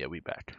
Yeah, we back.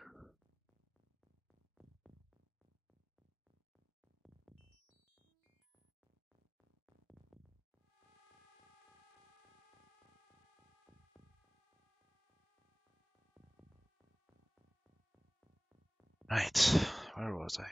Right, where was I?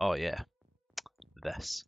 Oh yeah, this.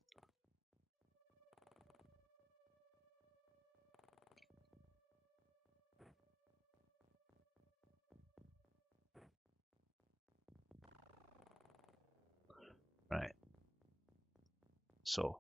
So,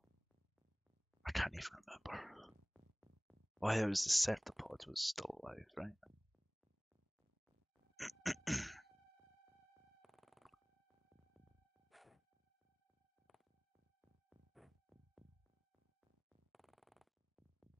I can't even remember. Oh, yeah, it was the Septipod was still alive, right?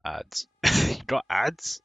ads. you got ads?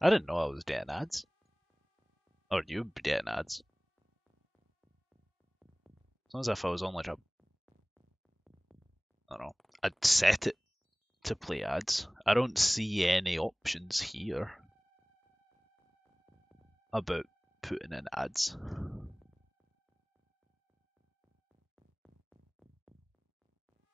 I didn't know I was getting ads. Or you'd be getting ads. It's not as if I was on like a I don't know. I'd set it to play ads. I don't see any options here about putting in ads.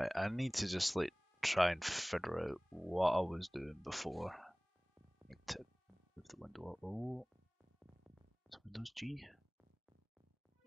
Right, I need to just like try and figure out what I was doing before. Need to move the window up. Oh, it's Windows G.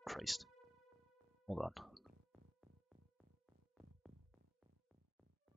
Christ. Hold on.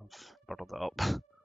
I've bottled it up.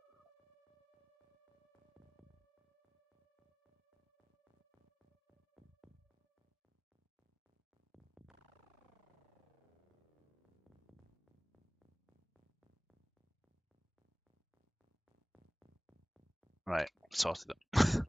right, sorted it.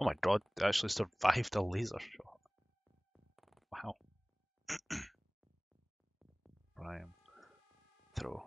oh my god, I actually survived a laser shot. Wow. Brian. Throw.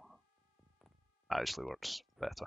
Actually works better.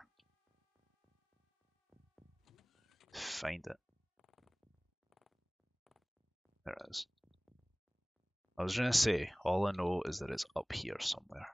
Find it. There it is. I was gonna say, all I know is that it's up here somewhere.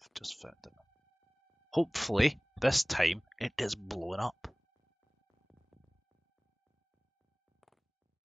We've just found it. Hopefully, this time it is blowing up.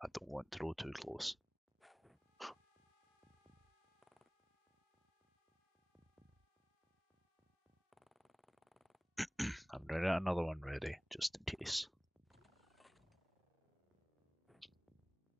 I don't want to go too close. I'm ready another one ready, just in case.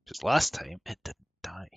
Because last time it didn't die.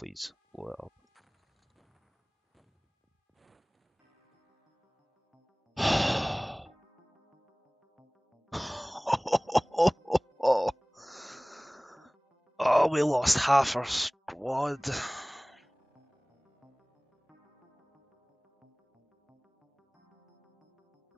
Please blow up. oh, we lost half our squad.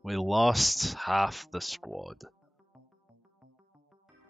We lost half the squad.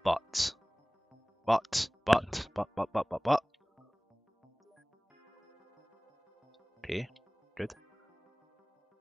But, but, but, but, but, but, but, but. Okay, good.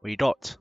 We got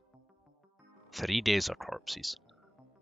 three Dazer corpses,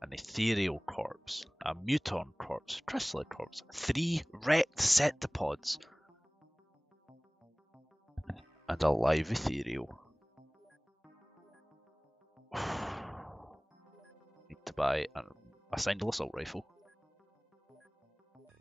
an ethereal corpse, a muton corpse, chrysalid corpse, three wrecked septipods, and a live ethereal. Need to buy an assigned assault rifle.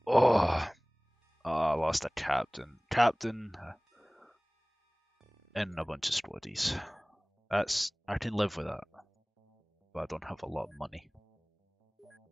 Oh, oh, I lost a captain. Captain uh, and a bunch of squaddies. That's I can live with that, but I don't have a lot of money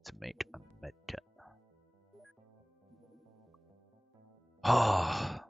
to make a medkit. Medkit. Ah.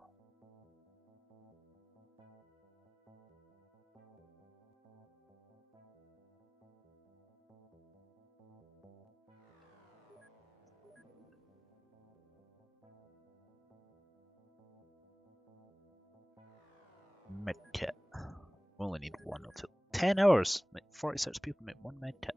We only need one to 10 hours. Like 46 people make one med tip.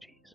Jeez.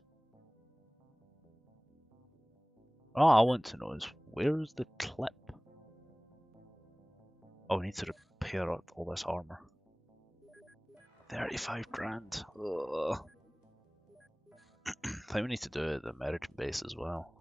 All I want to know is where's the clip? Oh, we need to repair all this armor. 35 grand. Ugh. I think we need to do the American base as well.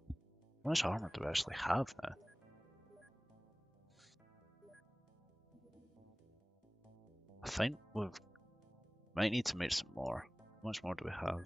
How much armor do we actually have now? I think we've might need to make some more. How much more do we have?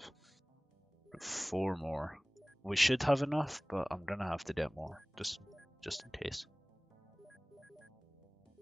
Four more. We should have enough, but I'm gonna have to get more, just just in case.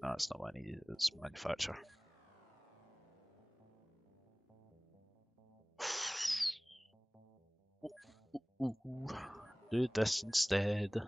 No, that's not what I need, it's manufacture. Do this instead.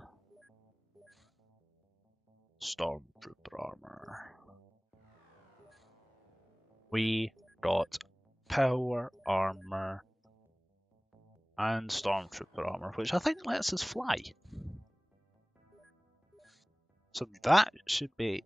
Stormtrooper armor. We got power armor and stormtrooper armor, which I think lets us fly. So that should be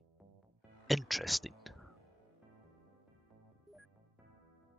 interesting.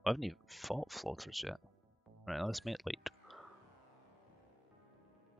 I haven't even fought floaters yet. Right, let's make light.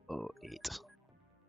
Oh, eight.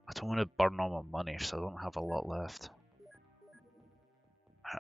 I don't want to burn all my money, so I don't have a lot left.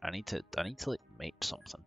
I need to, I need to like make something.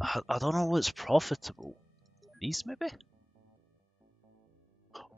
I, I don't know what's profitable. These maybe?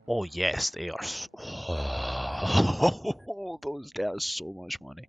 Oh yes, they are. So, oh, those guys so much money.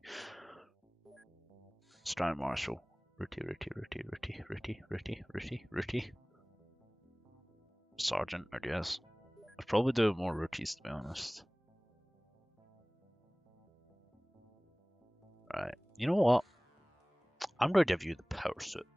Strand Marshal. Rooty, Rooty, Rooty, Rooty, Rooty, Rooty, Rooty, Rooty. Sergeant, I guess. I'd probably do more rookies to be honest. Right. You know what? I'm going to give you the power suit.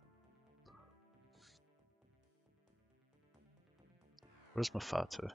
Where's my Fatu?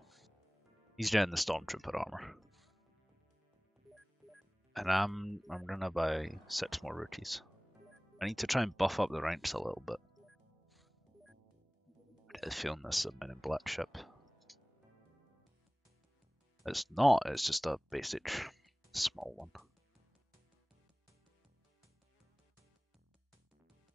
He's doing the Stormtrooper armor. And I'm I'm gonna buy six more rookies. I need to try and buff up the ranks a little bit. I get feeling this is a Men in Black ship. It's not, it's just a basic small one.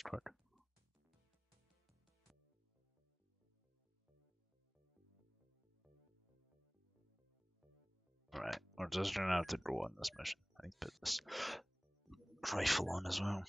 That's correct. Right, we're just gonna have to go on this mission. I to put this rifle on as well.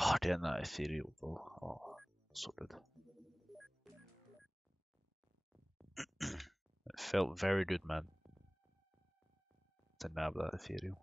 Oh, damn that ethereal though. Oh, so good. Felt very good, man. To nab that ethereal.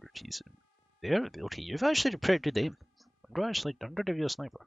Routines and there, okay, you've actually a pretty good aim. I'm gonna actually, I'm gonna give you a sniper.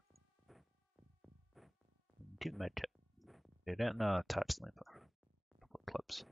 Keep med tip. They didn't uh, attack sniper. Couple clips.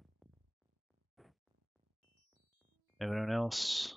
Everyone else?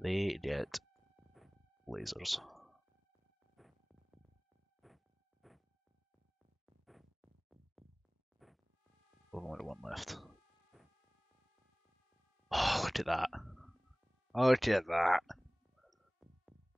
They get lasers. We've only one left. Oh, look at that. Look at that.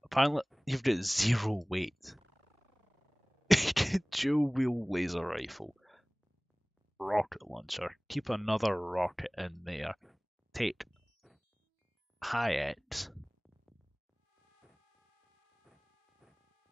Apparently, you've got zero weight. Dual wheel laser rifle. Rocket launcher. Keep another rocket in there. Take Hayek.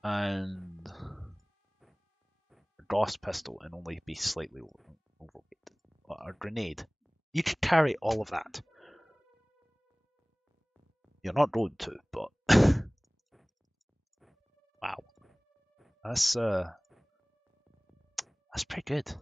And a Gauss pistol and only be slightly overweight. A grenade. You could carry all of that. You're not going to, but wow, that's uh, that's pretty good.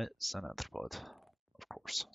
It's an arthropod, of course.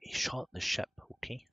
He shot the ship, okay?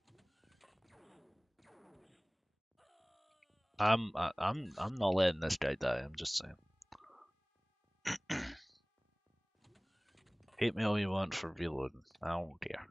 I'm I, I'm I'm not letting this guy die. I'm just saying. Hate me all you want for reloading. I don't care.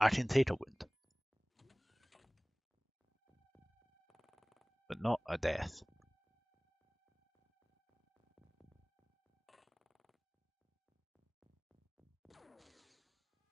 I can take a wound. But not a death.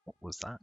What was that?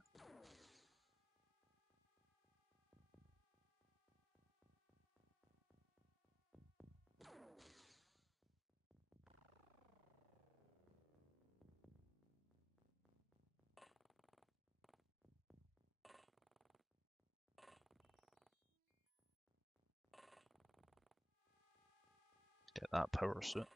Get that power suit.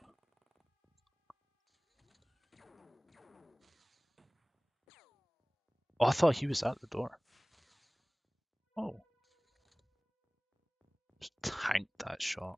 Oh, I thought he was at the door. Oh. Just tanked that shot.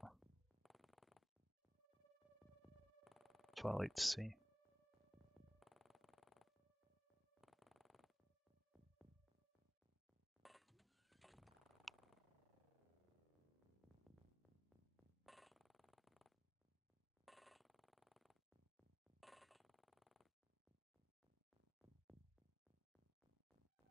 That's what I like to see.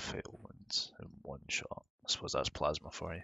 Fatal ones in one shot. I suppose that's plasma for you.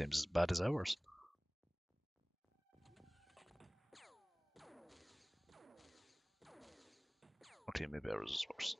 Aim's as bad as ours. Okay, maybe ours is worse.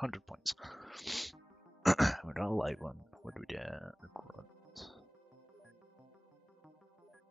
100 points. we a light one. What do we get?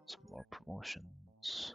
Some more promotions.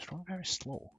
Strong very slow.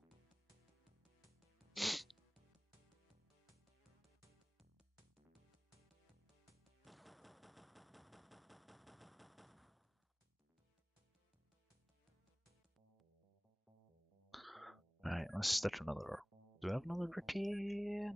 Let's stitch another. Do we have another routine?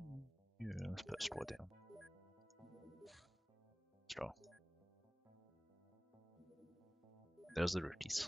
Yeah, let's put straw down. Straw. There's the rookies.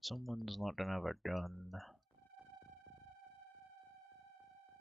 Someone's not gonna have a gun.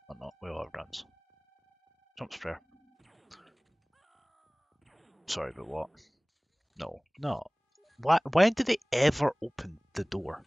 Oh no, we all have guns. Jump spare. Sorry, but what? No, no. Why? When did they ever open the door?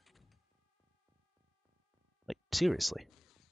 Like seriously,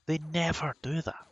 they never do that.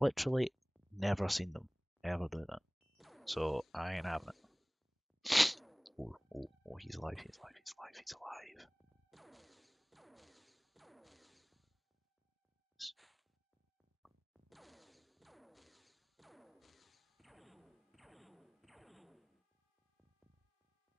Literally, never seen them ever do that. So I ain't having it. Oh, oh, oh, he's alive, he's alive, he's alive, he's alive.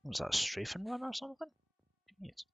Was that a strafing run or something? Jeez.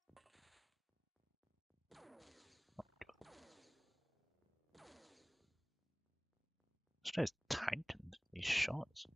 Guy's tanking these shots.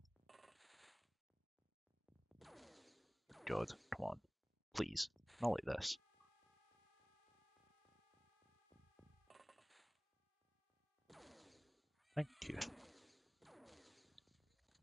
God, come on. Please. Not like this. Thank you.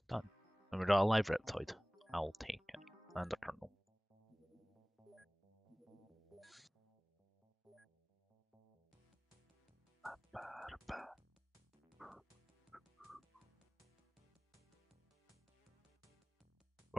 Done. And we got a live reptoid. I'll take it. And a kernel.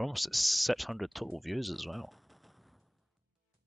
We're almost at 600 total views as well.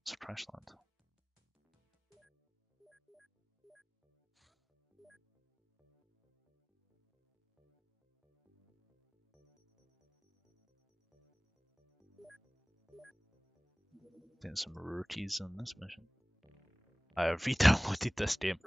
It's Crashland. Getting some rookies on this mission. I have re-downloaded this game.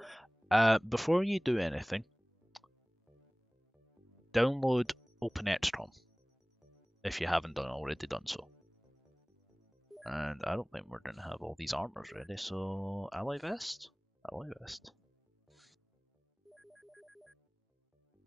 Uh, before you do anything, download OpenXCOM if you haven't done already done so. And I don't think we're going to have all these armors ready, so ally vest? Ally vest.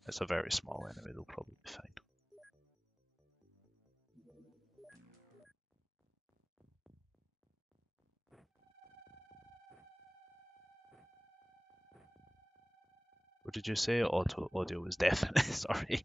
It's a very small enemy, they'll probably be fine. What did you say? Auto audio was deafening. Sorry.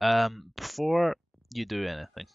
Um, before you do anything,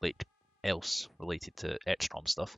like else related to X-COM stuff,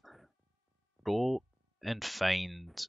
go and find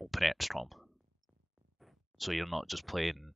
OpenXCOM. So you're not just playing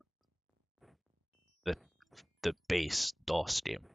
the the base DOS game.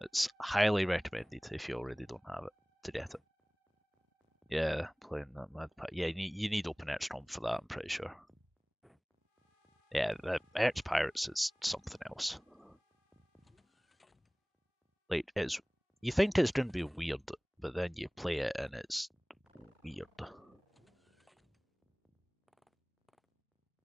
It's highly recommended if you already don't have it to get it. Yeah, playing that Mod Pack. Yeah, you need, you need OpenXCOM for that, I'm pretty sure. Yeah, the X-Piratez is something else. Like, it's. You think it's going to be weird, but then you play it and it's weird.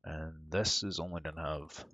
And this is only going to have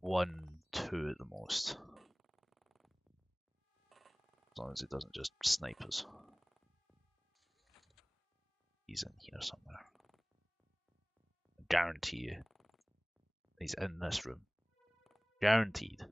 one, two at the most. As long as it doesn't just snipe us. He's in here somewhere. Guarantee you. He's in this room. Guaranteed.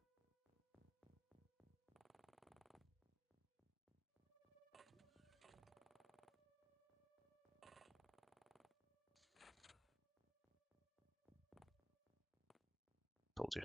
Told you.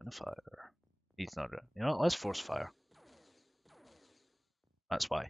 Gonna fire. He's not. You know? Let's force fire. That's why.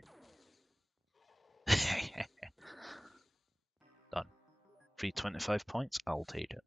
Free 25 points? I'll take it.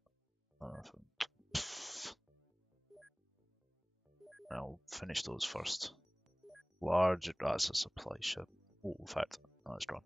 I'll finish those first. Large, that's a supply ship. Oh, in fact, that's drawn.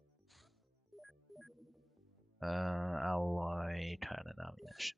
Uh, ally cannon ammunition.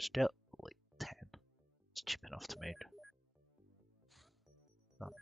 Still like 10. It's cheap enough to make. That,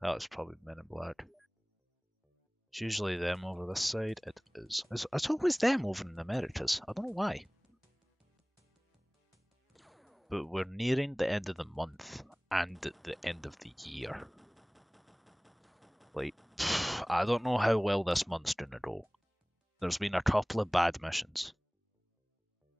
that was probably men in black. It's usually them over this side. It is. It's, it's always them over in the Americas. I don't know why. But we're nearing the end of the month and the end of the year. Like, I don't know how well this month's gonna go. There's been a couple of bad missions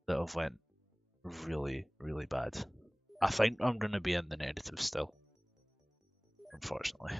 that have went really, really bad. I think I'm gonna be in the negative still. Unfortunately.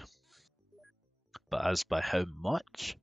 But as by how much,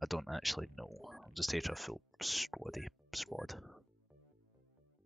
I don't actually know. I'm just take a full squaddy squad.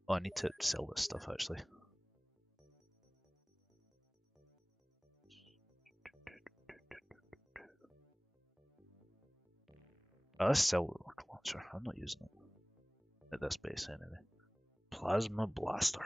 Oh, I need to sell this stuff actually. Oh, let's sell the rocket launcher. I'm not using it at this base anyway. Plasma blaster.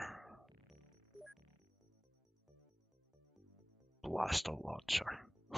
Blaster launcher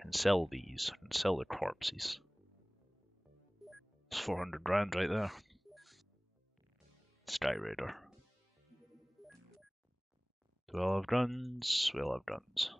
can sell these, can sell the corpses. It's 400 grand right there. Sky Raider. Do we all have guns? We all have guns.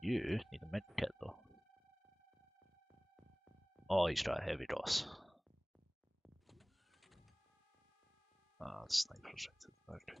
You need a med kit though. Oh, he's got a heavy DOS. Ah, oh, sniper's right at the back.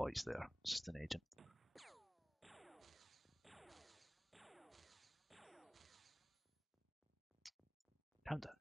Oh, he's there. It's just an agent. Calm down.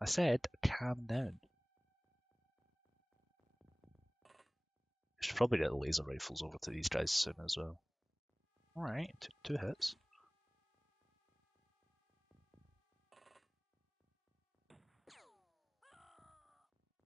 I said calm down. I should probably get the laser rifles over to these guys soon as well. Alright, two hits.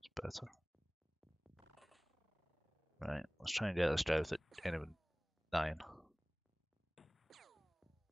It's better. Right, let's try and get this guy without anyone dying.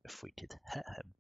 If we could hit him,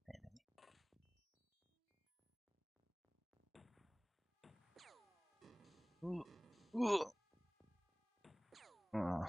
enemy. Ooh. Ooh. Uh.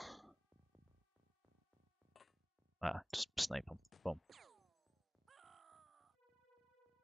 Ah, just snipe him. Boom.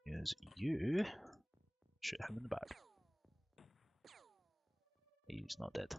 Use you. Shoot him in the back. He's not dead.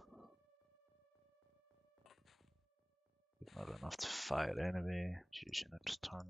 Not enough to fire enemy. Choose your next turn.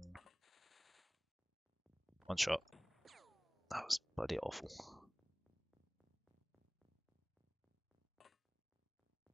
One shot. That was bloody awful.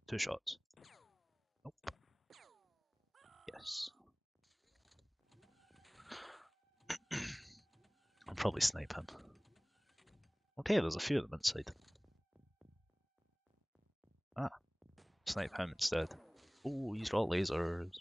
Two shots. Nope. Yes. I'll probably snipe him. Okay, there's a few of them inside. Ah. Snipe him instead. Oh, he's got lasers.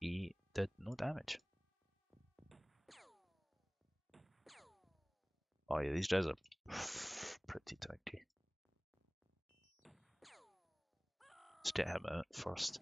He did no damage. Oh yeah, these guys are pretty tanky. Let's get him out first.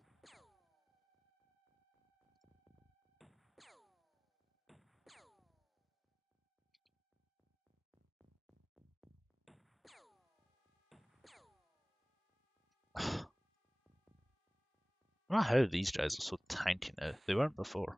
Don't know how these guys are so tanky now. They weren't before.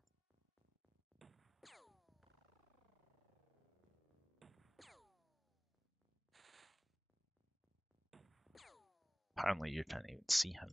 Apparently you can't even see him.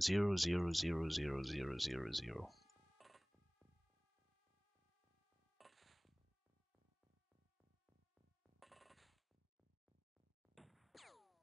Zero zero zero zero zero zero zero.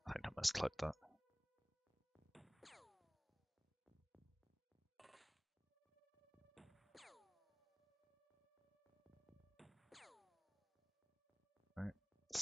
I think I misclicked that.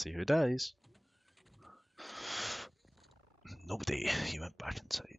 See who dies. Nobody, he went back inside.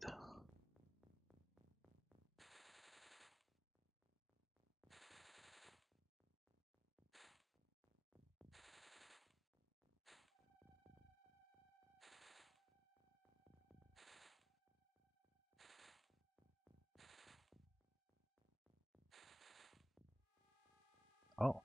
Oh,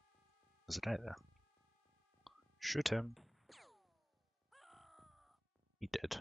there's a guy there. Shoot him. He did.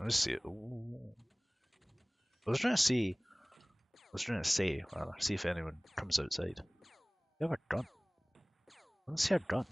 Let's see. Ooh. I was trying to see. I was trying to say, rather, see if anyone comes outside. You have a gun. Let's see a gun.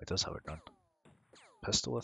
It does have a gun. Pistol, I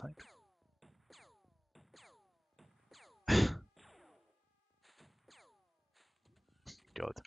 think. God.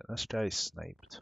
Yeah, this guy sniped.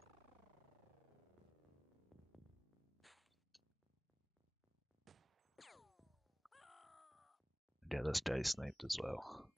Yeah, this guy sniped as well.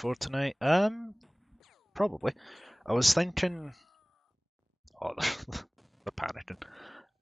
EU4 tonight? Um, probably. I was thinking. Oh, the panicking.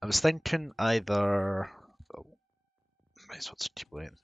I was thinking either. Oh, might as well keep waiting.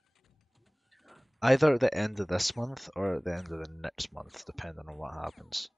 Either at the end of this month or at the end of the next month, depending on what happens.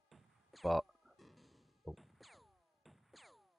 But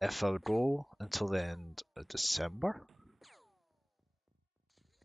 if I go until the end of December,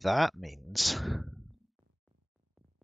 that means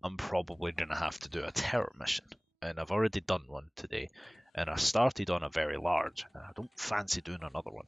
I'm probably going to have to do a terror mission. And I've already done one today. And I started on a very large, and I don't fancy doing another one.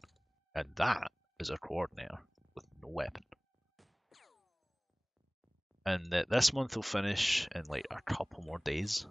And that is a coordinator with no weapon. And that this month will finish in like a couple more days.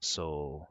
So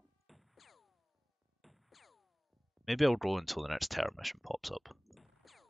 maybe I'll go until the next terror mission pops up.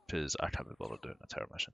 Because I can't be bothered doing a terror mission.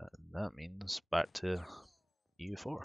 And that means back to EU4.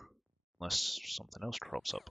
Unless something else crops up.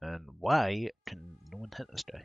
And why can no one hit this guy?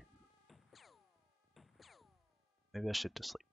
Maybe I should just like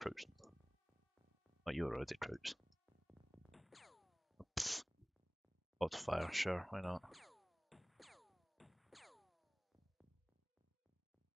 crouch. Oh, you're already crouched. Auto fire, sure, why not?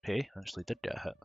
I actually did get hit.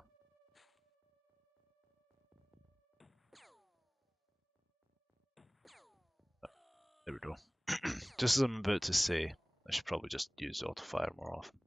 There we go. just as I'm about to say, I should probably just use auto-fire more often.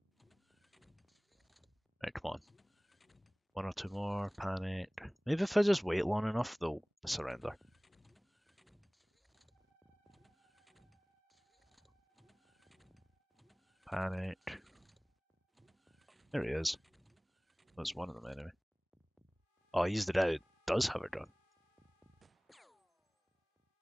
Right, come on. One or two more, panic. Maybe if I just wait long enough, they'll surrender. Panic. There he is. There's one of them anyway. Oh, he's the guy who does have a gun.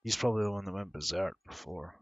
He's probably the one that went berserk before.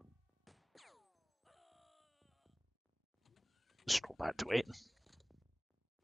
Just go back to waiting.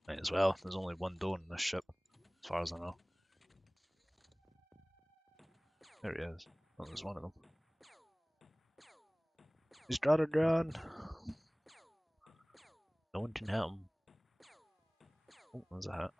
Might as well. There's only one door in this ship, as far as I know. There he is. Oh, there's one of them. He's got a gun. No one can help him. Oh, there's a hat.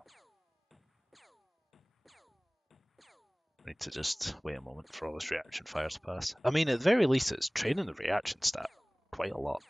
Need to just wait a moment for all this reaction fire to pass. I mean, at the very least, it's training the reaction stat quite a lot.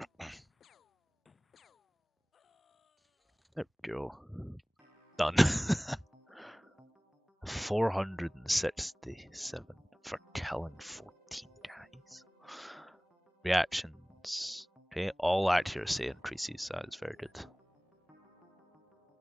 there we go. Done. 467 for killing 14 guys. Reactions. Okay, all accuracy increases. That is very good.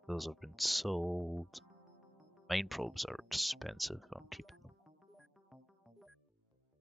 Those have been sold. Mine probes are expensive. I'm keeping them.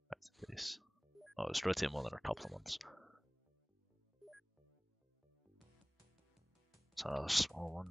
That's the place. Oh, it's rotating more than a couple of months. It's another small one.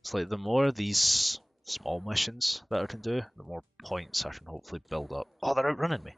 It's like the more these small missions that I can do, the more points I can hopefully build up. Oh, they're outrunning me.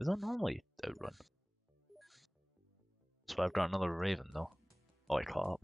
They don't normally outrun. So I've got another Raven though. I caught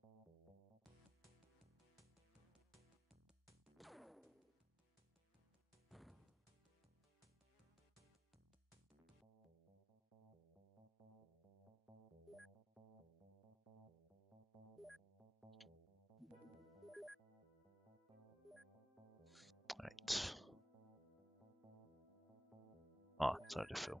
Sorry to fill.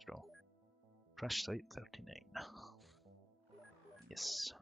Let's. Crash site 39. Yes.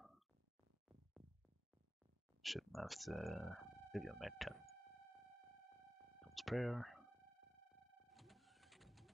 Shouldn't have to give you a medkit. Comes prayer.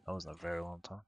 That was a very long time.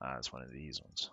Ah, it's one of these ones.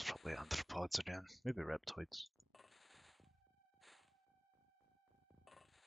It's probably arthropods again. Maybe reptoids.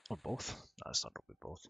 Or both. No, it's not probably both.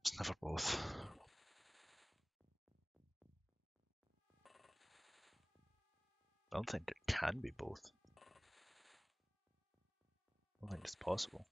It's never both. I don't think it can be both. I don't think it's possible.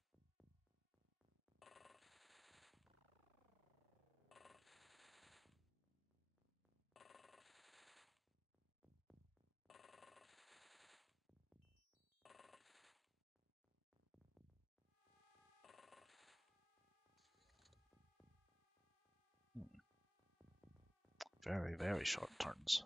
Very, very short turns.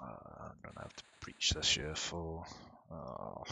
Uh, I'm gonna have to preach this year for. Uh,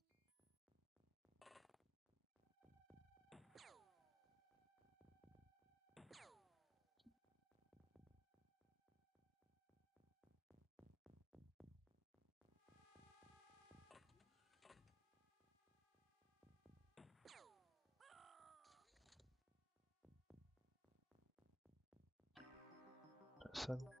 Seven.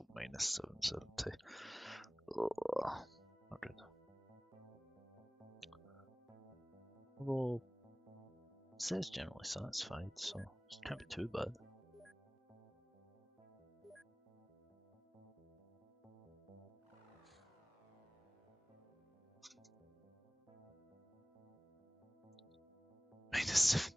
Still minus 770. Ugh. 100. Although, it says generally satisfied, so it can't be too bad.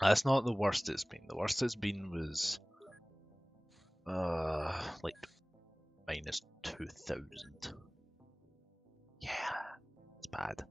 That's not the worst it's been. The worst it's been was uh like minus two thousand. Yeah, it's bad.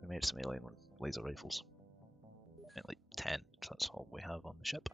We made some alien laser rifles. And like ten, that's all we have on the ship.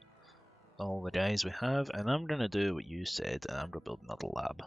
All the guys we have, and I'm gonna do what you said, and I'm gonna build another lab.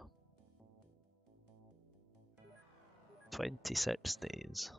26 days.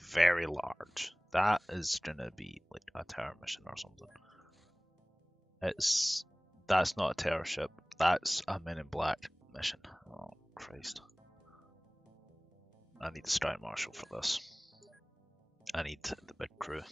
Very large. That is gonna be like a terror mission or something. It's that's not a terror ship. That's a Men in Black mission. Oh Christ! I need the strike marshal for this. I need the big crew.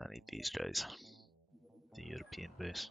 I need these guys. The European base.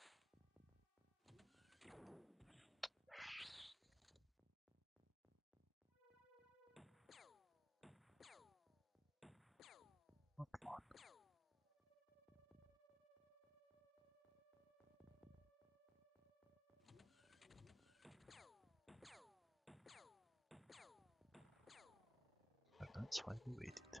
That's why we waited.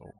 Oh.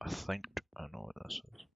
I think I know what this is.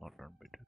Not unrated.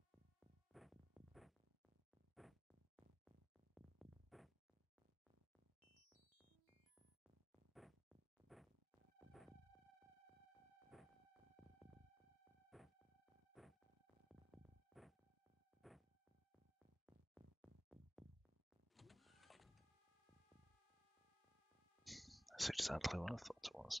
That's exactly what I thought it was.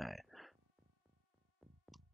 Aye.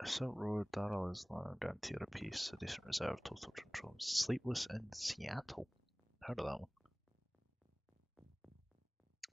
Silk Road, Darrell is lying down tier a piece, a decent reserve, total control. Sleepless in Seattle. Heard of that one.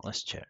Let's check.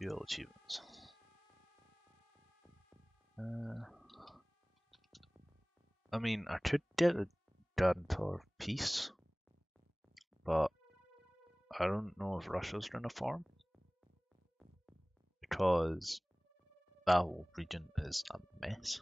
Real achievements. Uh, I mean, I could get a Dantor piece, but I don't know if Russia's gonna farm because that whole region is a mess.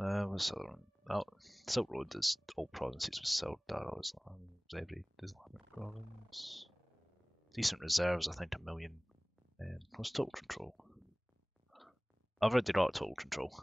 Uh, other one? Oh, Silk Road is all provinces with Silk, Darrow, Islam, every Islamic province. Decent reserves, I think a million. Um, what's total control? I've already got total control.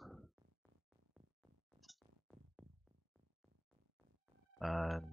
And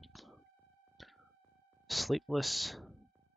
Sleepless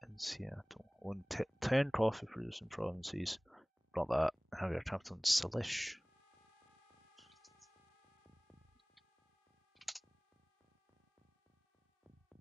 in Seattle. Own t- 10 coffee producing provinces. Got that. Have your capital in Salish.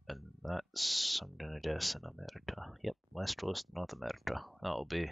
And that's, I'm gonna guess, in America. Yep, West Coast, North America. That'll be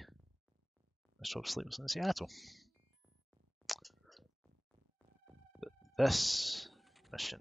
West Coast Sleepless in Seattle. Th- This mission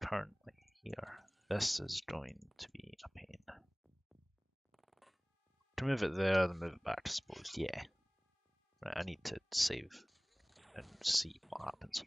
currently here. This is going to be a pain. To move it there, then move it back, I suppose. Yeah. Right, I need to save and see what happens.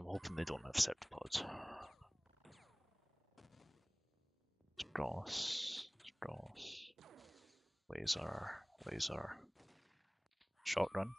I'm hoping they don't have septipods. Stross, Stross, laser, laser, shotgun.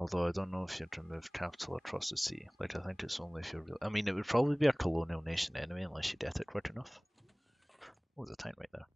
Although I don't know if you have to move capital across the sea. Like I think it's only if you're real. I mean, it would probably be a colonial nation anyway, unless you get it quick enough. Oh, there's a time right there.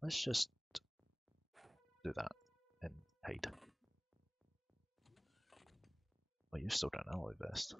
Let's just do that and hide. Oh, you've still got an alloy vest.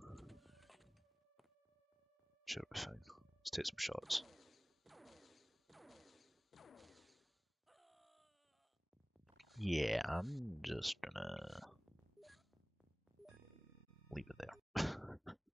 Should be fine. Let's take some shots. Yeah, I'm just gonna leave it there.